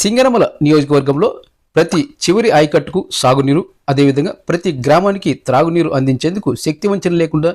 సింగనమల నియోజకవర్గంలో ప్రతి చివరి ఆయకట్టుకు సాగునీరు అదేవిధంగా ప్రతి గ్రామానికి త్రాగునీరు అందించేందుకు శక్తివంచన లేకుండా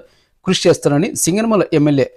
కృషి చేస్తానని సింగనమల ఎమ్మెల్యే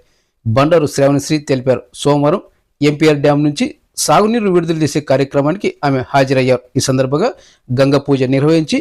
బండారు శ్రావణశ్రీ తెలిపారు. సోమవారం ఎంపీఆర్ డ్యాం నుంచి సాగునీరు విడుదల చేసే కార్యక్రమానికి ఆమె హాజరయ్యారు. ఈ సందర్భంగా గంగ పూజ నిర్వహించి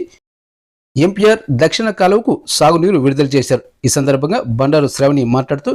ఎంపీఆర్ దక్షిణ కాలువకు సాగునీరు విడుదల చేశారు. ఈ సందర్భంగా బండారు శ్రావణి మాట్లాడుతూ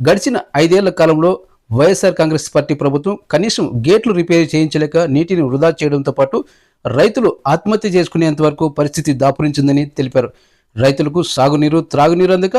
గడిచిన ఐదేళ్ళ కాలంలో వైఎస్ఆర్ కాంగ్రెస్ పార్టీ ప్రభుత్వం కనీసం గేట్లు రిపేర్ చేయించలేక నీటిని వృధా చేయడంతో పాటు రైతులు ఆత్మహత్య చేసుకునేంత వరకు పరిస్థితి దాపురించిందని తెలిపారు. రైతులకు సాగునీరు త్రాగునీరు అందక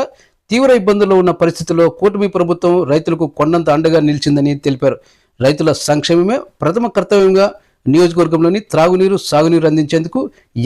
తీవ్ర ఇబ్బందుల్లో ఉన్న పరిస్థితుల్లో కూటమి ప్రభుత్వం రైతులకు కొండంత అండగా నిలిచిందని తెలిపారు. రైతుల సంక్షేమమే ప్రథమ కర్తవ్యంగా నియోజకవర్గంలోని త్రాగునీరు సాగునీరు అందించేందుకు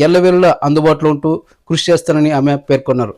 ఎల్లవేళలా అందుబాటులో ఉంటూ కృషి చేస్తానని ఆమె పేర్కొన్నారు.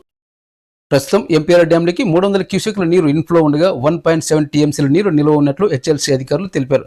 ప్రస్తుతం ఎంపీఆర్ డ్యాంలోకి మూడు వందల క్యూసెక్ల నీరు ఇన్ఫ్లో ఉండగా వన్ పాయింట్ సెవెన్ టీఎంసీల నీరు నిల్వ ఉన్నట్లు హెచ్ఎల్సీ అధికారులు తెలిపారు.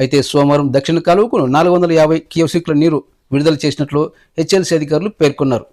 అయితే సోమవారం దక్షిణ కాలువకు నాలుగు వందల యాభై క్యూసెక్ల నీరు విడుదల చేసినట్లు హెచ్ఎల్సీ అధికారులు పేర్కొన్నారు.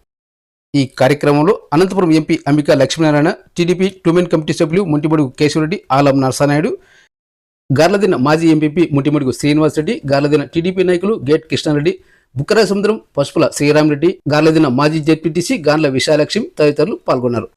ఈ కార్యక్రమంలో Anantapuram MP Ambika Lakshminarayana TDP two men committee సభ్యులు ముంటిమడుగు కేశవరెడ్డి ఆలం నరసానాయుడు గార్లదిన మాజీ ఎంపీపీ ముంటిమడుగు శ్రీనివాసరెడ్డి గార్లదిన టీడీపీ నాయకులు గేట్ కృష్ణారెడ్డి బుక్కరాయ సముద్రం పసుపుల శ్రీరామిరెడ్డి గార్లదిన మాజీ జెడ్పీటీసీ గార్ల విశాలక్ష్మి తదితరులు పాల్గొన్నారు.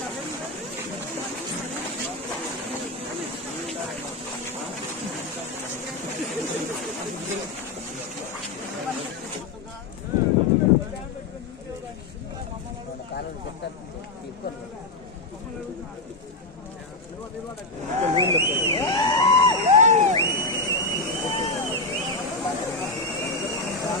你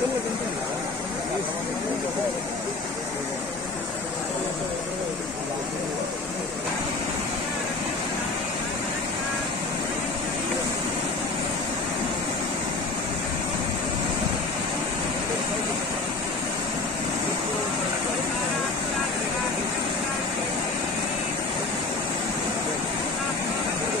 这么跟电脑，你好，你这个坏的。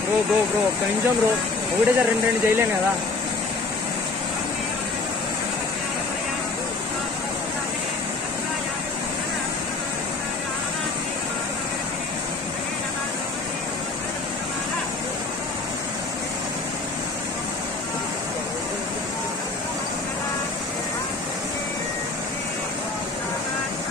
బ్రో బ్రో బ్రో ఒక్క నిమిషం బ్రో ఒకటేసారి రెండు రెండు చేయలేను కదా.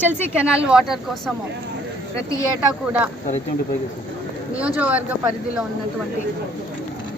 హెచ్ఎల్సి కెనాల్ వాటర్ కోసము ప్రతి ఏటా కూడా నియోజకవర్గ పరిధిలో ఉన్నటువంటి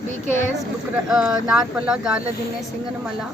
బీకేఎస్ బుక్ర నార్పల్ల గార్లదిన్నె సింగనమల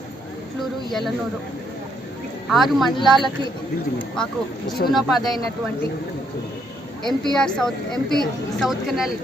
ఫ్లూరు యలనూరు ఆరు మండలాలకి మాకు జీవనోపాధి అయినటువంటి MPR South MP South canal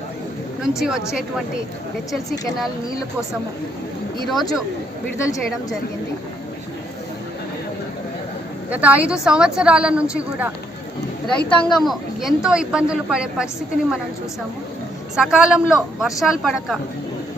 నుంచి వచ్చేటువంటి హెచ్ఎల్సి కెనాల్ నీళ్ళ కోసము ఈరోజు విడుదల చేయడం జరిగింది. గత ఐదు సంవత్సరాల నుంచి కూడా రైతాంగము ఎంతో ఇబ్బందులు పడే పరిస్థితిని మనం చూసాము. సకాలంలో వర్షాలు పడక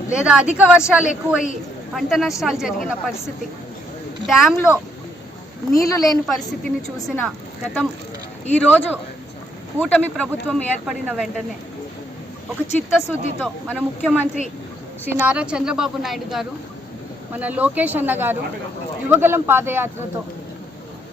లేదా అధిక వర్షాలు ఎక్కువయ్యి పంట నష్టాలు జరిగిన పరిస్థితి డ్యాంలో నీళ్ళు లేని పరిస్థితిని చూసిన గతం ఈరోజు కూటమి ప్రభుత్వం ఏర్పడిన వెంటనే ఒక చిత్తశుద్ధితో మన ముఖ్యమంత్రి శ్రీ నారా చంద్రబాబు నాయుడు గారు మన లోకేష్ అన్న గారు యువగలం పాదయాత్రతో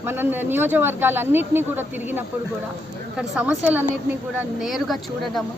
మన నియోజకవర్గాలన్నింటినీ కూడా తిరిగినప్పుడు కూడా ఇక్కడ సమస్యలన్నింటినీ కూడా నేరుగా చూడడము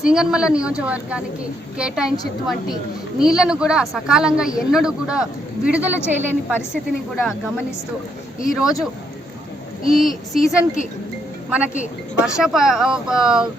సింగన్మల నియోజకవర్గానికి కేటాయించినటువంటి నీళ్ళను కూడా సకాలంగా ఎన్నడూ కూడా విడుదల చేయలేని పరిస్థితిని కూడా గమనిస్తూ ఈరోజు ఈ సీజన్కి మనకి వర్ష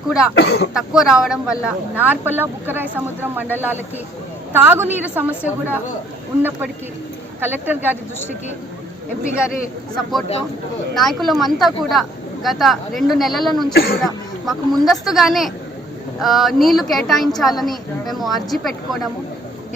కూడా తక్కువ రావడం వల్ల నార్పల్ల బుక్కరాయ సముద్రం మండలాలకి తాగునీరు సమస్య కూడా ఉన్నప్పటికీ కలెక్టర్ గారి దృష్టికి ఎంపీ గారి సపోర్ట్తో. నాయకులమంతా కూడా గత రెండు నెలల నుంచి కూడా మాకు ముందస్తుగానే నీళ్ళు కేటాయించాలని మేము అర్జీ పెట్టుకోవడము.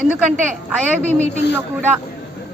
ఎందుకంటే ఐఐబి మీటింగ్లో కూడా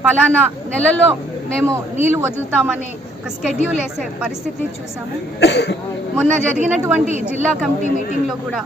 ఫలానా నెలలో మేము నీళ్ళు వదులుతామని ఒక స్కెడ్యూల్ వేసే పరిస్థితి చూసాము. మొన్న జరిగినటువంటి జిల్లా కమిటీ మీటింగ్లో కూడా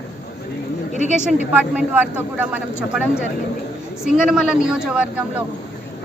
ఇరిగేషన్ డిపార్ట్మెంట్ వారితో కూడా మనం చెప్పడం జరిగింది. సింగనమల నియోజకవర్గంలో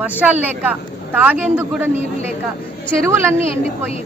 వర్షాలు లేక తాగేందుకు కూడా నీళ్ళు లేక చెరువులన్నీ ఎండిపోయి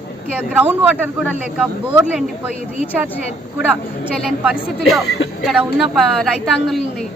గ్రౌండ్ వాటర్ కూడా లేక బోర్లు ఎండిపోయి రీఛార్జ్ కూడా చేయలేని పరిస్థితిలో ఇక్కడ ఉన్న ప రైతాంగుల్ని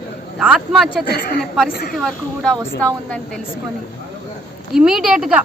ఆత్మహత్య చేసుకునే పరిస్థితి వరకు కూడా వస్తూ ఉందని తెలుసుకొని ఇమీడియట్గా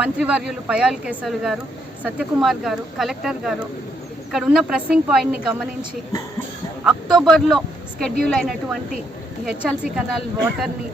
మంత్రివర్యులు పయాల్ కేశవులు గారు సత్యకుమార్ గారు కలెక్టర్ గారు ఇక్కడ ఉన్న ప్రెస్సింగ్ పాయింట్ని గమనించి అక్టోబర్లో షెడ్యూల్ అయినటువంటి హెచ్ఎల్సీ హెచ్ఎల్సి కెనాల్ వాటర్ని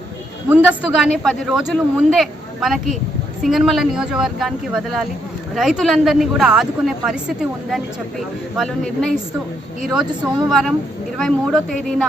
ముందస్తుగానే పది రోజులు ముందే మనకి సింగన్మల్ల నియోజకవర్గానికి వదలాలి. రైతులందరినీ కూడా ఆదుకునే పరిస్థితి ఉందని చెప్పి వాళ్ళు నిర్ణయిస్తూ ఈరోజు సోమవారం ఇరవై మూడో తేదీన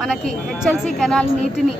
మనకి హెచ్ఎల్సి కెనాల్ నీటిని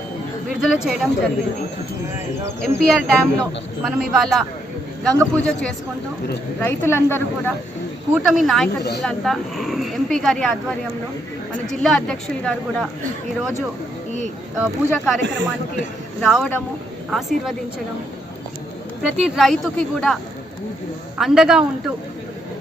విడుదల చేయడం జరిగింది. ఎంపీఆర్ డ్యాంలో మనం ఇవాళ గంగ పూజ చేసుకుంటూ రైతులందరూ కూడా కూటమి నాయకులంతా ఎంపీ గారి ఆధ్వర్యంలో మన జిల్లా అధ్యక్షులు గారు కూడా ఈరోజు ఈ పూజా కార్యక్రమానికి రావడము ఆశీర్వదించడము ప్రతి రైతుకి కూడా అండగా ఉంటూ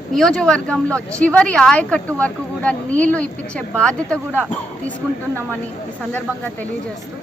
నియోజకవర్గంలో చివరి ఆయకట్టు వరకు కూడా నీళ్ళు ఇప్పించే బాధ్యత కూడా తీసుకుంటున్నామని ఈ సందర్భంగా తెలియజేస్తూ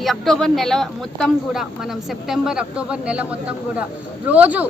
ఈ అక్టోబర్ నెల మొత్తం కూడా మనం సెప్టెంబర్ అక్టోబర్ నెల మొత్తం కూడా రోజు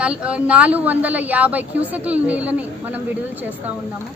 నల్ నాలుగు వందల యాభై క్యూసెక్ల నీళ్ళని మనం విడుదల చేస్తూ ఉన్నాము.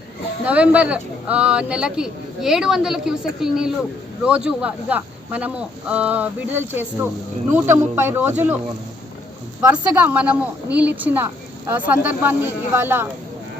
నవంబర్ నెలకి ఏడు వందల క్యూసెక్ల నీళ్ళు రోజు వారిగా మనము విడుదల చేస్తూ నూట ముప్పై రోజులు వరుసగా మనము నీళ్ళిచ్చిన సందర్భాన్ని ఇవాళ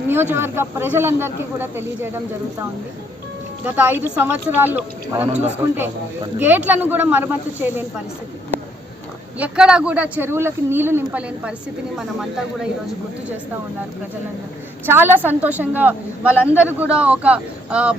నియోజకవర్గ ప్రజలందరికీ కూడా తెలియజేయడం జరుగుతూ ఉంది. గత ఐదు సంవత్సరాలు మనం చూసుకుంటే గేట్లను కూడా మరమ్మతు చేయలేని పరిస్థితి. ఎక్కడా కూడా చెరువులకు నీళ్ళు నింపలేని పరిస్థితిని మనం అంతా కూడా ఈరోజు గుర్తు చేస్తూ ఉన్నారు ప్రజలందరూ. చాలా సంతోషంగా వాళ్ళందరూ కూడా ఒక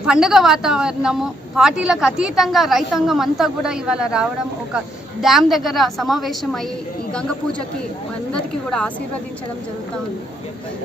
పండుగ వాతావరణము పార్టీలకు అతీతంగా రైతాంగం అంతా కూడా ఇవాళ రావడం ఒక డ్యామ్ దగ్గర సమావేశం అయ్యి ఈ గంగ పూజకి అందరికీ కూడా ఆశీర్వదించడం జరుగుతూ ఉంది.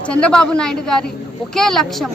చంద్రబాబు నాయుడు గారి ఒకే లక్ష్యం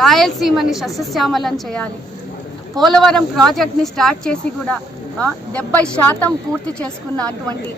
రాయలసీమని సస్యశ్యామలం చేయాలి. పోలవరం ప్రాజెక్ట్ని స్టార్ట్ చేసి కూడా డెబ్బై శాతం పూర్తి చేసుకున్న అటువంటి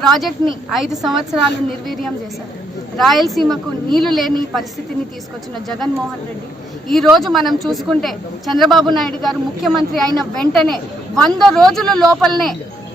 ప్రాజెక్ట్ని ఐదు సంవత్సరాలు నిర్వీర్యం చేశారు. రాయలసీమకు నీళ్ళు లేని పరిస్థితిని తీసుకొచ్చిన జగన్మోహన్ రెడ్డి. ఈ రోజు మనం చూసుకుంటే చంద్రబాబు నాయుడు గారు ముఖ్యమంత్రి అయిన వెంటనే వంద రోజుల లోపలనే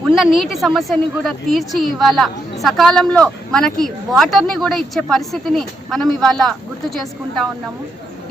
ఉన్న నీటి సమస్యని కూడా తీర్చి ఇవాళ సకాలంలో మనకి వాటర్ని కూడా ఇచ్చే పరిస్థితిని మనం ఇవాళ గుర్తు చేసుకుంటా ఉన్నాము.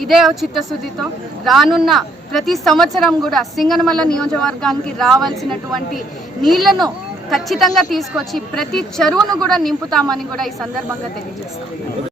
ఇదే చిత్తశుద్ధితో రానున్న ప్రతి సంవత్సరం కూడా సింగనమల నియోజకవర్గానికి రావాల్సినటువంటి నీళ్ళను ఖచ్చితంగా తీసుకొచ్చి ప్రతి చెరువును కూడా నింపుతామని కూడా ఈ సందర్భంగా తెలియజేస్తాం.